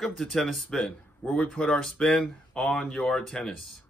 Welcome to Tennis Spin, where we put our spin on your tennis.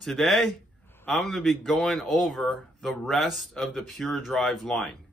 Today, I'm going to be going over the rest of the Pure Drive line.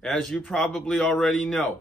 As you probably already know,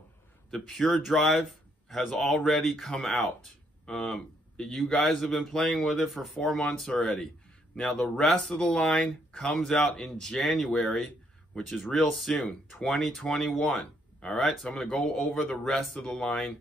the Pure Drive has already come out. Um, you guys have been playing with it for four months already. Now, the rest of the line comes out in January, which is real soon, 2021. All right, so I'm going to go over the rest of the line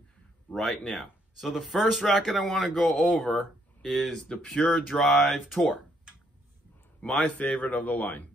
right now. So the first racket I want to go over is the Pure Drive Tour. My favorite of the line.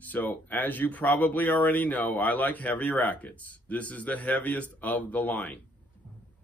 So as you probably already know, I like heavy rackets. This is the heaviest of the line.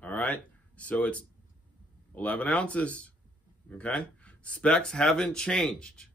All right, so it's 11 ounces, okay? Specs haven't changed.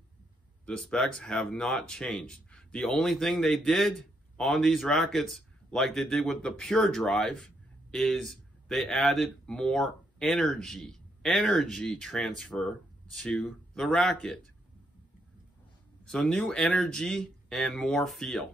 The specs have not changed. The only thing they did on these rackets, like they did with the Pure Drive, is they added more energy, energy transfer to the racket. So new energy and more feel.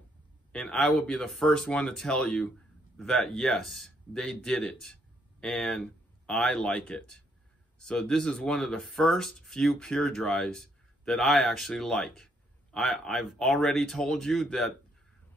And I will be the first one to tell you that yes, they did it. And I like it. So this is one of the first few pure drives that I actually like. I, I've already told you that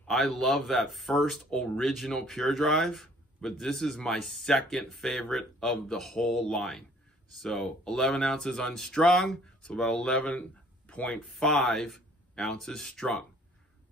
I love that first original pure drive but this is my second favorite of the whole line. So 11 ounces unstrung, so about 11.5 ounces strung.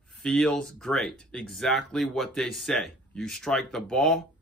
Feels great, exactly what they say. You strike the ball,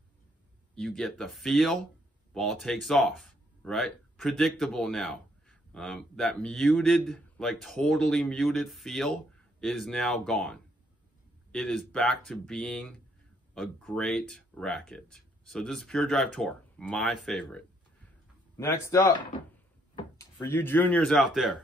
you get the feel, ball takes off, right? Predictable now. Um, that muted, like totally muted feel is now gone. It is back to being a great racket. So this is Pure Drive Tour, my favorite. Next up, for you juniors out there,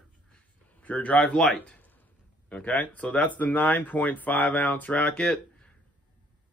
Pure Drive Lite. Okay, so that's the 9.5 ounce racket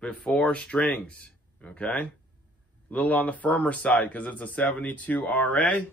before strings. Okay, a little on the firmer side because it's a 72 RA. Okay,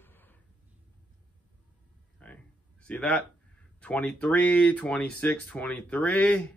see that? 23, 26, 23.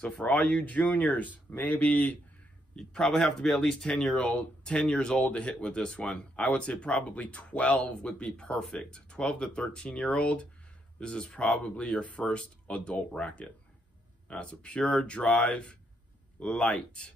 So for all you juniors, maybe you probably have to be at least 10 year old, 10 years old to hit with this one. I would say probably 12 would be perfect. 12 to 13 year old, this is probably your first adult racket. That's a pure drive, light,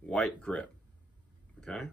white grip. Okay.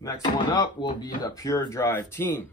Next one up will be the pure drive team.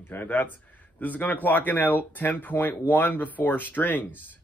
Okay, that's this is going to clock in at 10.1 before strings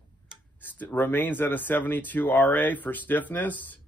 remains at a 72 RA for stiffness.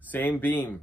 Same beam,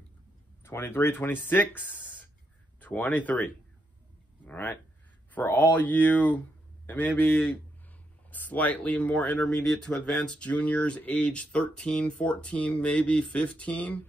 23, 26, 23. All right. For all you maybe slightly more intermediate to advanced juniors, age 13, 14, maybe 15,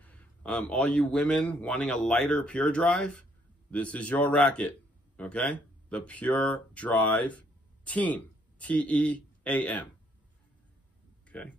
um, all you women wanting a lighter pure drive, this is your racket, okay? The Pure Drive Team, T-E-A-M. Okay.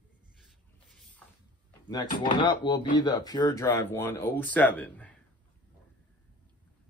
Next one up will be the Pure Drive 107.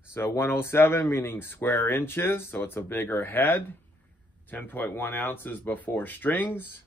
So 107 meaning square inches, so it's a bigger head. 10.1 ounces before strings.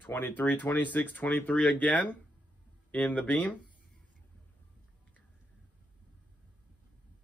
23, 26, 23 again in the beam.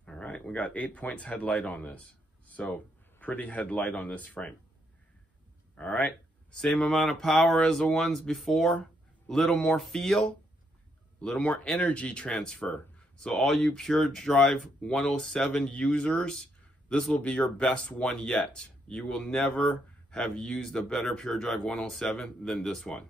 All right, we got eight points headlight on this. So pretty headlight on this frame. All right, same amount of power as the ones before, little more feel, a little more energy transfer. So all you Pure Drive 107 users, this will be your best one yet. You will never have used a better Pure Drive 107 than this one.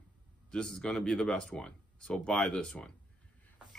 This is gonna be the best one. So buy this one.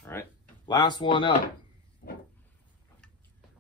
All right, last one up.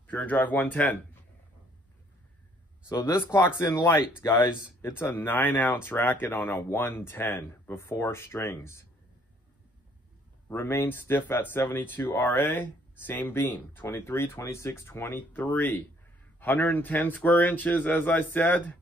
Pure Drive 110. So this clock's in light, guys. It's a nine ounce racket on a 110 before strings. Remain stiff at 72 RA, same beam, 23, 26, 23. 110 square inches, as I said,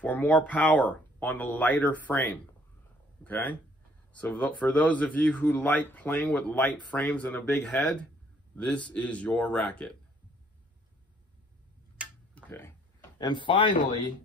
for more power on the lighter frame, okay? So for those of you who like playing with light frames and a big head, this is your racket. Okay. And finally,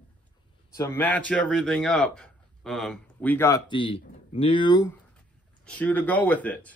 to match everything up, um, we got the new shoe to go with it.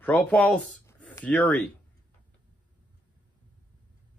Propulse Fury.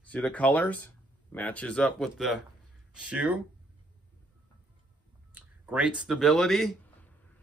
See the colors? Matches up with the shoe. Great stability,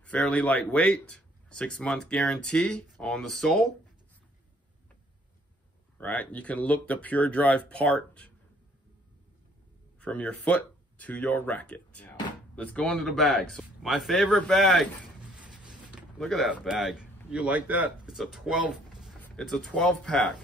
fairly lightweight, six month guarantee on the sole. Right, you can look the Pure Drive part from your foot to your racket. Let's go into the bag. So my favorite bag. Look at that bag. You like that? It's a 12, it's a 12 pack.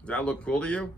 Does that look cool to you?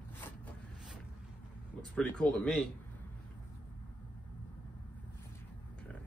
Looks pretty cool to me. Okay,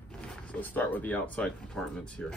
so let's start with the outside compartments here.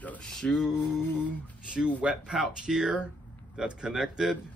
Got a shoe, shoe wet pouch here that's connected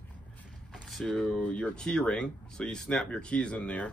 to your key ring. So you snap your keys in there.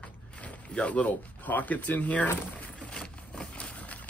You got little pockets in here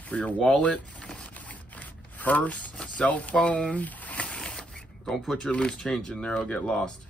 for your wallet, purse, cell phone. Don't put your loose change in there, it'll get lost.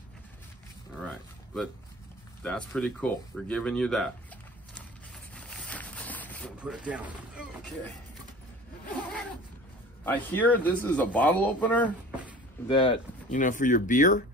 All right, but that's pretty cool. We're giving you that. Put it down. Okay. I hear this is a bottle opener that, you know, for your beer,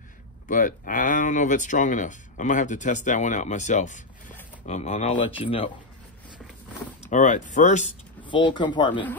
but I don't know if it's strong enough. I'm gonna have to test that one out myself. Um, and I'll let you know. All right, first full compartment.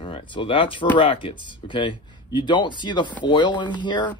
All right, so that's for rackets, okay? You don't see the foil in here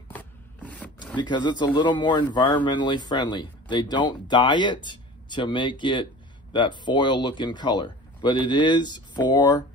because it's a little more environmentally friendly. They don't dye it to make it that foil looking color, but it is for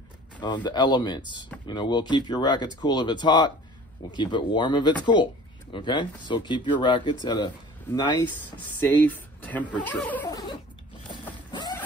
um, the elements. You know, we'll keep your rackets cool if it's hot. We'll keep it warm if it's cool, okay? So keep your rackets at a nice, safe temperature.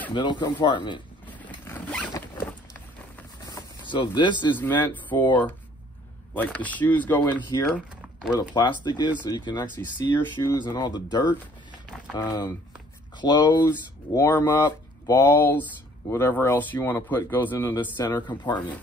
Middle compartment. So this is meant for, like the shoes go in here where the plastic is so you can actually see your shoes and all the dirt. Um, clothes, warm up, balls, whatever else you want to put goes into this center compartment.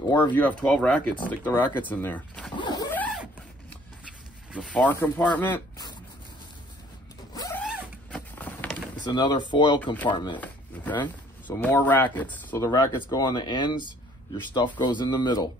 Or if you have 12 rackets, stick the rackets in there. The far compartment, it's another foil compartment, okay? So more rackets. So the rackets go on the ends, your stuff goes in the middle.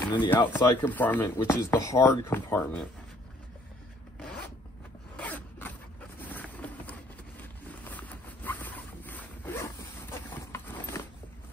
And then the outside compartment, which is the hard compartment.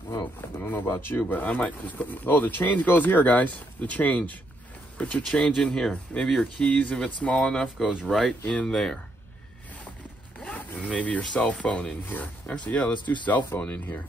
Whoa, I don't know about you, but I might just put, oh, the change goes here, guys. The change. Put your change in here. Maybe your keys, if it's small enough, goes right in there. And maybe your cell phone in here. Actually, yeah, let's do cell phone in here.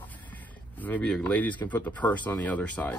Maybe your ladies can put the purse on the other side.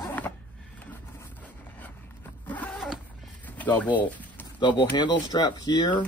Double, double handle strap here.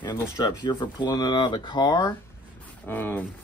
Handle strap here for pulling it out of the car. Um,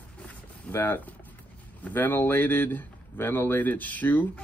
that ventilated, ventilated shoe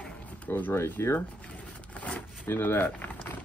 goes right here into that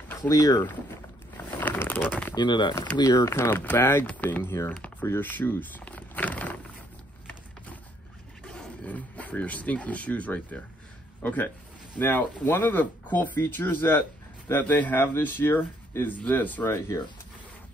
clear, into that clear kind of bag thing here for your shoes. Okay, for your stinky shoes right there. Okay, now one of the cool features that, that they have this year is this right here.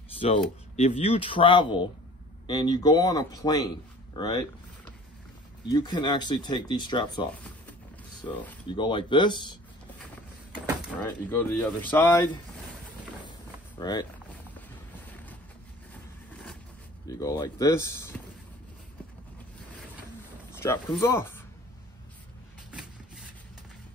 So if you travel and you go on a plane, right, you can actually take these straps off. So you go like this, all right, you go to the other side, right? You go like this, strap comes off.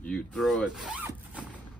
You throw it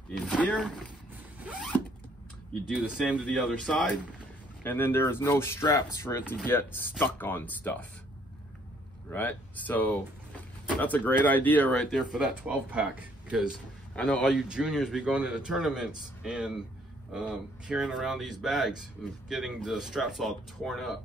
in here. You do the same to the other side, and then there's no straps for it to get stuck on stuff, right? So that's a great idea right there for that 12 pack because I know all you juniors be going to the tournaments and um, carrying around these bags and getting the straps all torn up.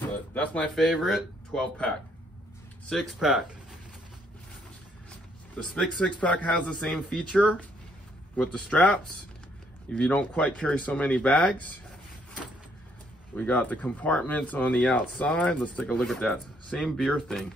But that's my favorite 12 pack. Six pack. The Spic six pack has the same feature with the straps. If you don't quite carry so many bags, we got the compartments on the outside. Let's take a look at that. Same beer thing.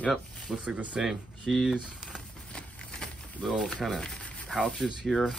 Yep, looks like the same. Keys, little kind of pouches here.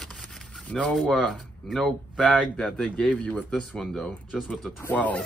No, uh, no bag that they gave you with this one though, just with the 12.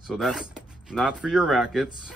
So that's not for your rackets.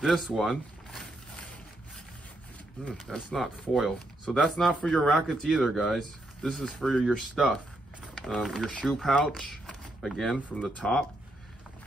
This one, hmm, that's not foil. So that's not for your rackets either, guys. This is for your stuff. Um, your shoe pouch, again, from the top.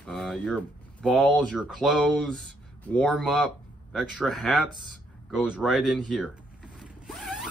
Uh, your balls, your clothes, warm up, extra hats, goes right in here.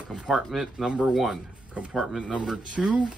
Compartment number one. Compartment number two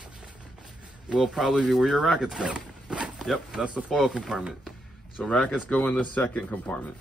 will probably be where your rackets go. Yep, that's the foil compartment. So rackets go in the second compartment.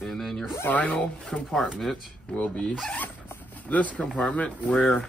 And then your final compartment will be this compartment where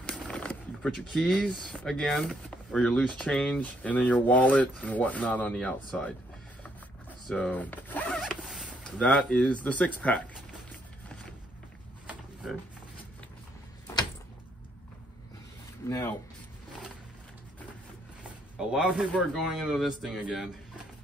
you put your keys again, or your loose change, and then your wallet and whatnot on the outside. So that is the six pack. Okay. Now, a lot of people are going into this thing again.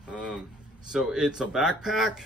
Um, so it's a backpack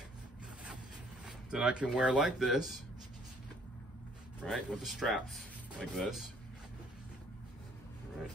that I can wear like this, right, with the straps like this. Right.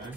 Okay.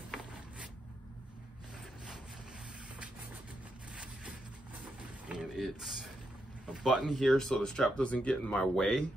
And it's a button here so the strap doesn't get in my way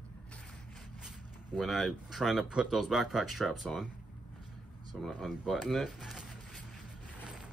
when I'm trying to put those backpack straps on. So I'm gonna unbutton it.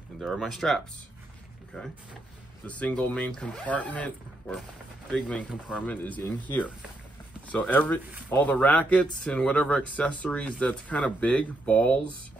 And there are my straps, okay? The single main compartment or big main compartment is in here. So every all the rackets and whatever accessories that's kind of big, balls,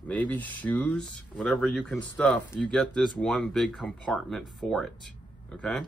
maybe shoes, whatever you can stuff, you get this one big compartment for it, okay?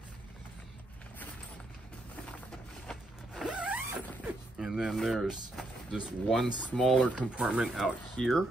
And then there's this one smaller compartment out here.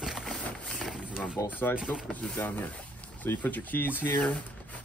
This is on both sides. Nope, this is down here. So you put your keys here,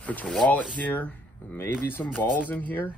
put your wallet here, maybe some balls in here.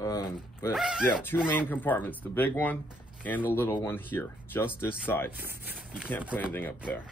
Um, but yeah, two main compartments, the big one and the little one here, just this side. You can't put anything up there.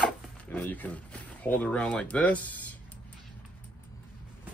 And then you can hold it around like this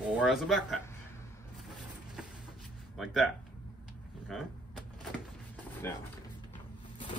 or as a backpack, like that, okay? Now,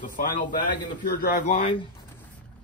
the final bag in the Pure Drive line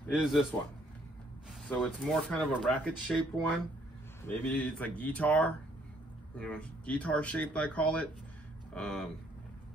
is this one. So it's more kind of a racket shaped one. Maybe it's a guitar, you know, guitar shaped I call it. Um,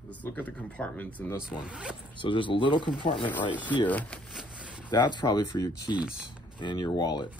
let's look at the compartments in this one. So there's a little compartment right here. That's probably for your keys and your wallet.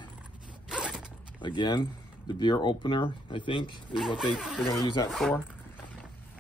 Again, the beer opener, I think, is what they, they're gonna use that for.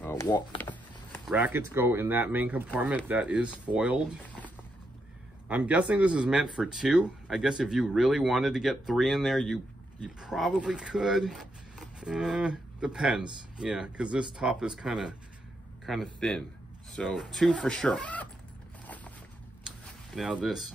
Uh, rackets go in that main compartment that is foiled. I'm guessing this is meant for two. I guess if you really wanted to get three in there, you you probably could. Eh, depends. Yeah, because this top is kind of kind of thin. So two for sure. Now this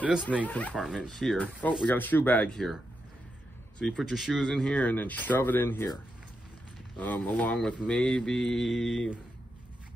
this main compartment here. Oh, we got a shoe bag here. So you put your shoes in here and then shove it in here. Um, along with maybe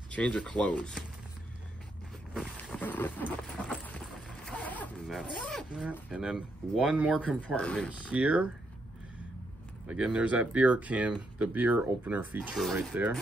change of clothes. And that's that. And then one more compartment here. Again, there's that beer can, the beer opener feature right there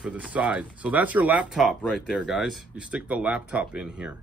for the side. So that's your laptop right there, guys. You stick the laptop in here.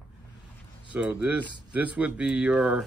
So this this would be your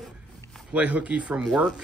play hooky from work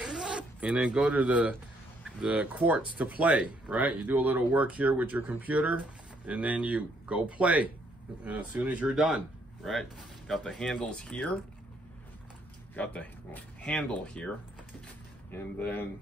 and then go to the the courts to play, right? You do a little work here with your computer and then you go play as soon as you're done, right? Got the handles here, got the handle here, and then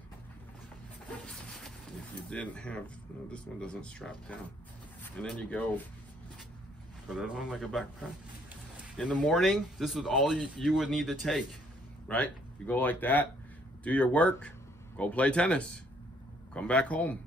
if you didn't have, no, this one doesn't strap down. And then you go put it on like a backpack. In the morning, this is all you, you would need to take, right? You go like that, do your work, go play tennis, come back home,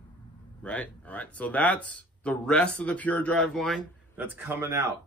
right? All right, so that's the rest of the Pure Drive line that's coming out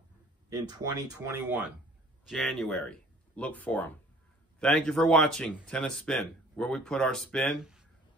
in 2021, January. Look for them. Thank you for watching Tennis Spin, where we put our spin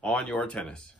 on your tennis.